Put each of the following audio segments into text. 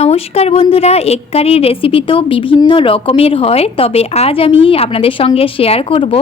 নমস্কার বন্ধুরা এক কারির রেসিপি তো বিভিন্ন রকমের হয়, তবে আজ আমি আপনাদের সঙ্গে শেয়ার করব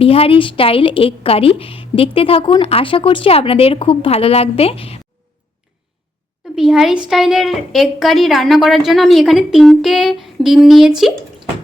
বিহারি স্টাইল এক কারি দেখতে থাকুন, আশা করছি আপনাদের খুব ভালো লাগবে। তো বিহারি স্টাইলের এক কারি রান্না করার জন্য আমি এখানে তিনটে ডিম নিয়েছি।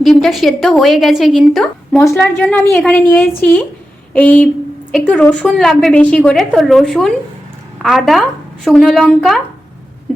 ডিমটা সেদ্ধ হয়ে গেছে কিন্তু। মশলার জন্য আমি এখানে নিয়েছি এই একটু রসুন লাগবে বেশি করে, তো রসুন, আদা, শুকনো লঙ্কা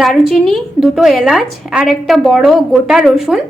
দারুচিনি, দুটো এলাচ আর একটা বড় গোটা রসুন।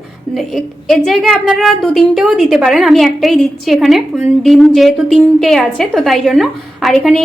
এর জায়গায় আপনারা দু তিনটেও দিতে পারেন। আমি একটাই দিচ্ছি এখানে। ডিম যেহেতু তিনটে আছে, তো তাই জন্য। আর এখানে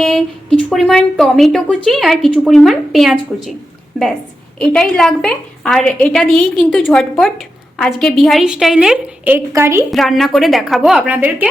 কিছু পরিমাণ টমেটো কুচি আর কিছু পরিমাণ পেঁয়াজ কুচি। ব্যাস, এটাই লাগবে। আর এটা দিয়েই কিন্তু ঝটপট আজকে বিহারি স্টাইলের এগ কারি রান্না করে দেখাবো আপনাদেরকে।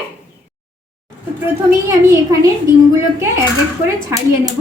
প্রথমেই আমি এখানে ডিমগুলোকে এক করে ছাড়িয়ে নেব।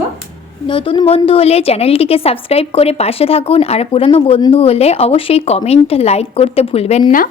নতুন বন্ধু হলে চ্যানেলটিকে সাবস্ক্রাইব করে পাশে থাকুন, আর পুরনো বন্ধু হলে অবশ্যই কমেন্ট, লাইক করতে ভুলবেন না।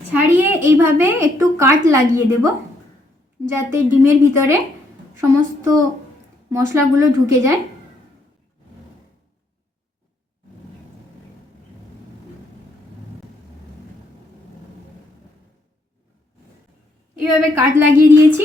ছাড়িয়ে এইভাবে একটু কাট লাগিয়ে দেব, যাতে ডিমের ভিতরে সমস্ত মশলাগুলো ঢুকে যায়। এইভাবে কাট লাগিয়ে দিয়েছি।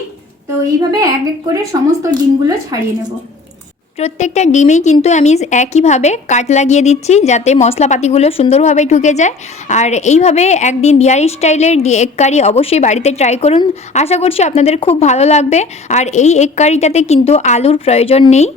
তো এইভাবে এক এক করে সমস্ত ডিমগুলো ছাড়িয়ে নেব। প্রত্যেকটা ডিমেই কিন্তু আমি একইভাবে কাট লাগিয়ে দিচ্ছি যাতে মশলাপাতিগুলো সুন্দরভাবে ঢুকে যায়। আর এইভাবে একদিন বিহারি স্টাইলের এগ কারি অবশ্যই বাড়িতে ট্রাই করুন। আশা করছি আপনাদের খুব ভালো লাগবে। আর এই এগ কারিটাতে কিন্তু আলুর প্রয়োজন নেই।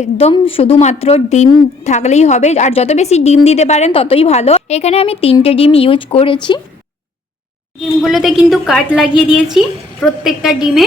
একদম শুধুমাত্র ডিম থাকলেই হবে। আর যত বেশি ডিম দিতে পারেন ততই ভালো। এখানে আমি তিনটে ডিম ইউজ করেছি। ডিমগুলোতে কিন্তু কাট লাগিয়ে দিয়েছি প্রত্যেকটা ডিমে।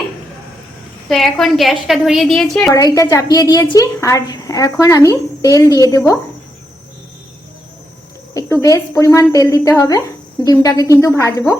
তো এখন গ্যাসটা ধরিয়ে দিয়েছি কড়াইটা চাপিয়ে দিয়েছি, আর এখন আমি তেল দিয়ে দেব। একটু বেশ পরিমাণ তেল দিতে হবে, ডিমটাকে কিন্তু ভাজবো।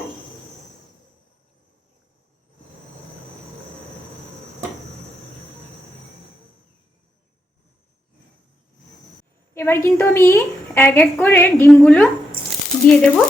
এবার কিন্তু আমি এক এক করে ডিমগুলো দিয়ে দেবো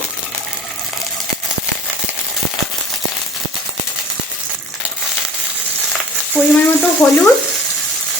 পরিমাণ মতো হলুদ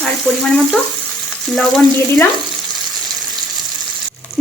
আর পরিমাণ মতো লবণ দিয়ে দিলাম।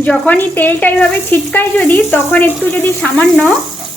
যখনই তেলটা এইভাবে ছিটকায় যদি, তখন একটু যদি সামান্য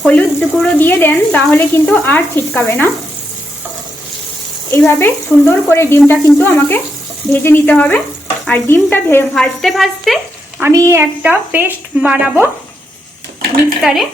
হলুদ গুঁড়ো দিয়ে দেন, তাহলে কিন্তু আর ছিটকাবে না। এইভাবে সুন্দর করে ডিমটা কিন্তু আমাকে ভেজে নিতে হবে। আর ডিমটা ভাজতে ভাজতে আমি একটা পেস্ট বানাবো মিক্সারে।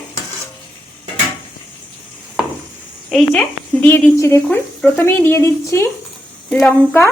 এই যে, দিয়ে দিচ্ছি দেখুন। প্রথমেই দিয়ে দিচ্ছি লঙ্কা,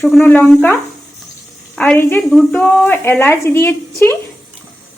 শুকনো লঙ্কা, আর এই যে দুটো এলাচ দিয়েছি,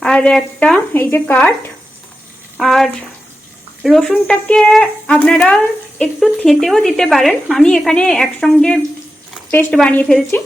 আর একটা এই যে কাঠ, আর রসুনটাকে আপনারা একটু থেতেও দিতে পারেন। আমি এখানে একসঙ্গে পেস্ট বানিয়ে ফেলছি।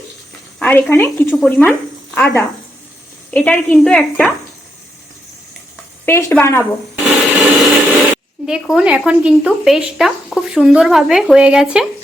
আর এখানে কিছু পরিমাণ আদা। এটার কিন্তু একটা পেস্ট বানাবো। দেখুন, এখন কিন্তু পেস্টটা খুব সুন্দরভাবে হয়ে গেছে।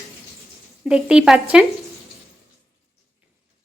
দেখতেই পাচ্ছেন।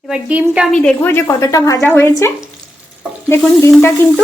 এবার ডিমটা আমি দেখব যে কতটা ভাজা হয়েছে। দেখুন, ডিমটা কিন্তু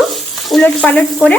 উলট পালট করে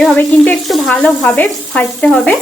এভাবে কিন্তু একটু ভালোভাবে ভাজতে হবে।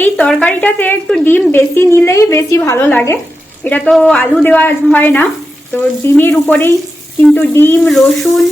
এই তরকারিটাতে একটু ডিম বেশি নিলেই বেশি ভালো লাগে। এটা তো আলু দেওয়া হয় না। তো ডিমের উপরেই কিন্তু ডিম, রসুন,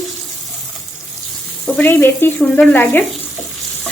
উপরেই বেশি সুন্দর লাগে।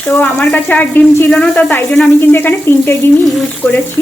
তো আমার কাছে আর ডিম ছিল না, তো তাই জন্য আমি কিন্তু এখানে তিনটে ডিমই ইউজ করেছি।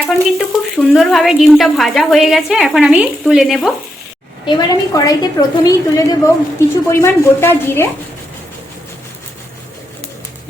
এখন কিন্তু খুব সুন্দরভাবে ডিমটা ভাজা হয়ে গেছে, এখন আমি তুলে নেব। এবার আমি কড়াইতে প্রথমেই তুলে দেব কিছু পরিমাণ গোটা জিরে।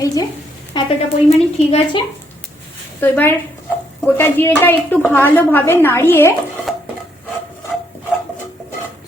এই যে, এতটা পরিমাণে ঠিক আছে। তো এবার গোটা জিরেটা একটু ভালোভাবে নাড়িয়ে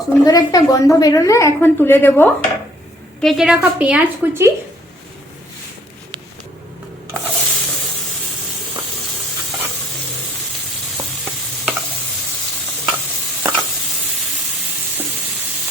সুন্দর একটা গন্ধ বেরোলে এখন তুলে দেব। কেটে রাখা পেঁয়াজ কুচি।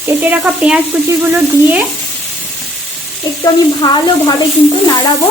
কেটে রাখা পেঁয়াজ কুচিগুলো দিয়ে একটু আমি ভালোভাবে কিন্তু নাড়াবো।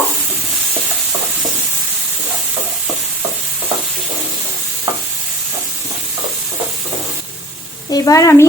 এবার আমি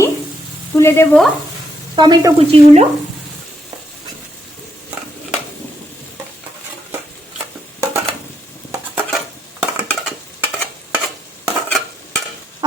তুলে দেব টমেটো কুচিগুলো।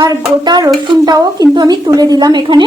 আর গোটা রসুনটাও কিন্তু আমি তুলে দিলাম এখানে।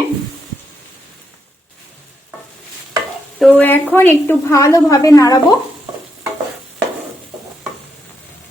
এখন একটু ভালোভাবে নাড়াবো।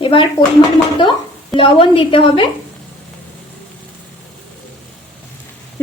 এবার পরিমাণ মতো লবণ দিতে হবে।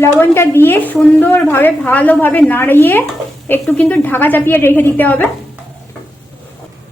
লবণটা দিয়ে সুন্দরভাবে, ভালোভাবে নাড়িয়ে একটু কিন্তু ঢাকা চাপিয়ে রেখে দিতে হবে।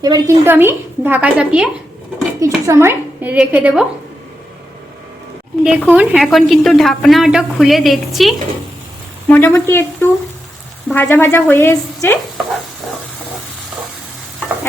এবার কিন্তু আমি ঢাকা চাপিয়ে কিছু সময় রেখে দেব। দেখুন, এখন কিন্তু ঢাকনাটা খুলে দেখছি। মোটামুটি একটু ভাজা ভাজা হয়ে এসছে।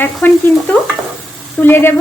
এখন কিন্তু তুলে দেব।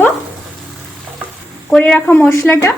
করে রাখা মশলাটা।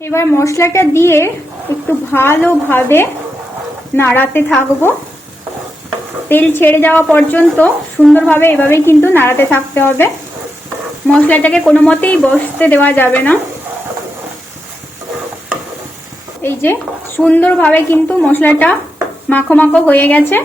এবার মশলাটা দিয়ে একটু ভালোভাবে নাড়াতে থাকব। তেল ছেড়ে যাওয়া পর্যন্ত সুন্দরভাবে এভাবেই কিন্তু নাড়াতে থাকতে হবে। মশলাটাকে কোনো মতেই বসতে দেওয়া যাবে না। এই যে সুন্দরভাবে কিন্তু মশলাটা মাখো মাখো হয়ে গেছে।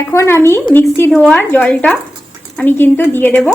এখন আমি মিক্সি ধোয়ার জলটা আমি কিন্তু দিয়ে দেব।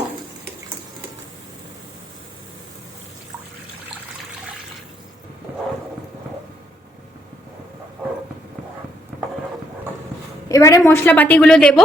এবারে মশলাপাতিগুলো দেব।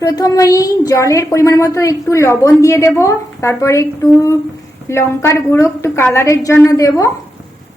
প্রথমেই জলের পরিমাণ মতো একটু লবণ দিয়ে দেব, তারপর একটু লঙ্কার গুঁড়ো, একটু কালারের জন্য দেব।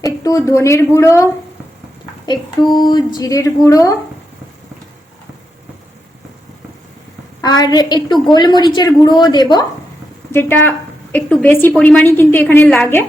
একটু ধনের গুঁড়ো, একটু জিরের গুঁড়ো, আর একটু গোলমরিচের গুঁড়োও দেব, যেটা একটু বেশি পরিমাণে কিন্তু এখানে লাগে।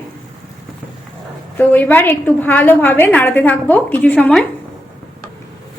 তো এবার একটু ভালোভাবে নাড়াতে থাকব কিছু সময়।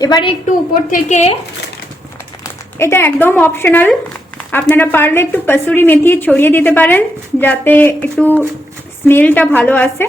এবারে একটু উপর থেকে, এটা একদম অপশনাল আপনারা পারলে একটু কসুরি মেথি ছড়িয়ে দিতে পারেন, যাতে একটু স্মেলটা ভালো আসে।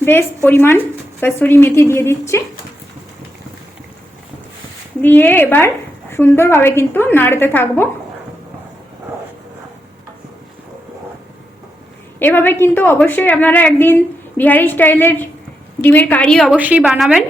বেশ পরিমাণ কসুরি মেথি দিয়ে দিচ্ছি। দিয়ে এবার সুন্দরভাবে কিন্তু নাড়তে থাকব। এভাবে কিন্তু অবশ্যই আপনারা একদিন বিহারি স্টাইলের ডিমের কারি অবশ্যই বানাবেন।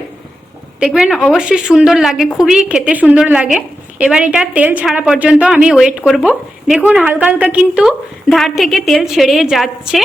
দেখবেন অবশ্যই সুন্দর লাগে, খুবই খেতে সুন্দর লাগে। এবার এটা তেল ছাড়া পর্যন্ত আমি ওয়েট করব। দেখুন হালকা হালকা কিন্তু ধার থেকে তেল ছেড়ে যাচ্ছে।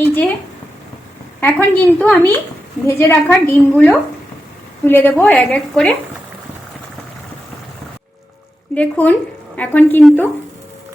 এই যে এখন কিন্তু আমি ভেজে রাখা ডিমগুলো তুলে দেবো এক এক করে। দেখুন, এখন কিন্তু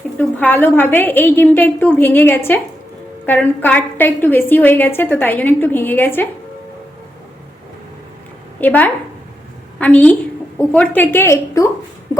একটু ভালোভাবে এই ডিমটা একটু ভেঙে গেছে, কারণ কাঠটা একটু বেশি হয়ে গেছে, তো তাই জন্য একটু ভেঙে গেছে। এবার আমি উপর থেকে একটু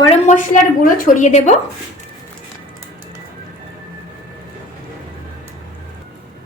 গরম মশলার গুঁড়ো ছড়িয়ে দেব।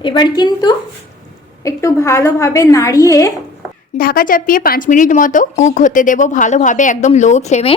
এবার কিন্তু একটু ভালোভাবে নাড়িয়ে ঢাকা চাপিয়ে পাঁচ মিনিট মতো কুক হতে দেব ভালোভাবে একদম লো ফ্লেমে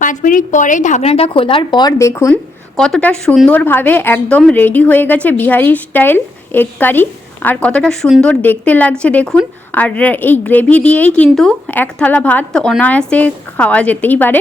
পাঁচ মিনিট পরে ঢাকনাটা খোলার পর দেখুন কতটা সুন্দরভাবে একদম রেডি হয়ে গেছে বিহারি স্টাইল এগ কারি আর কতটা সুন্দর দেখতে লাগছে দেখুন। আর এই গ্রেভি দিয়েই কিন্তু এক থালা ভাত অনায়াসে খাওয়া যেতেই পারে।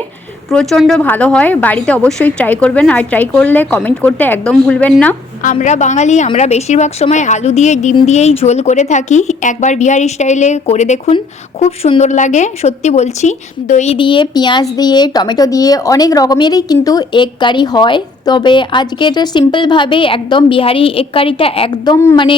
প্রচণ্ড ভালো হয়। বাড়িতে অবশ্যই ট্রাই করবেন। আর ট্রাই করলে কমেন্ট করতে একদম ভুলবেন না। আমরা বাঙালি, আমরা বেশিরভাগ সময় আলু দিয়ে, ডিম দিয়েই ঝোল করে থাকি। একবার বিহারি স্টাইলে করে দেখুন, খুব সুন্দর লাগে, সত্যি বলছি। দই দিয়ে, পেঁয়াজ দিয়ে, টমেটো দিয়ে, অনেক রকমেরই কিন্তু এগ কারি হয়। তবে আজকের সিম্পলভাবে একদম বিহারি এগ কারিটা একদম মানে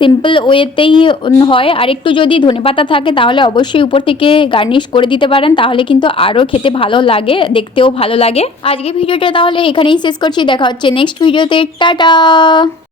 সিম্পল ওয়েতেই হয়। আর একটু যদি ধনেপাতা থাকে, তাহলে অবশ্যই উপর থেকে গার্নিশ করে দিতে পারেন। তাহলে কিন্তু আরও খেতে ভালো লাগে, দেখতেও ভালো লাগে। আজকে ভিডিওটা তাহলে এখানেই শেষ করছি। দেখা হচ্ছে নেক্সট ভিডিওতে টাটা!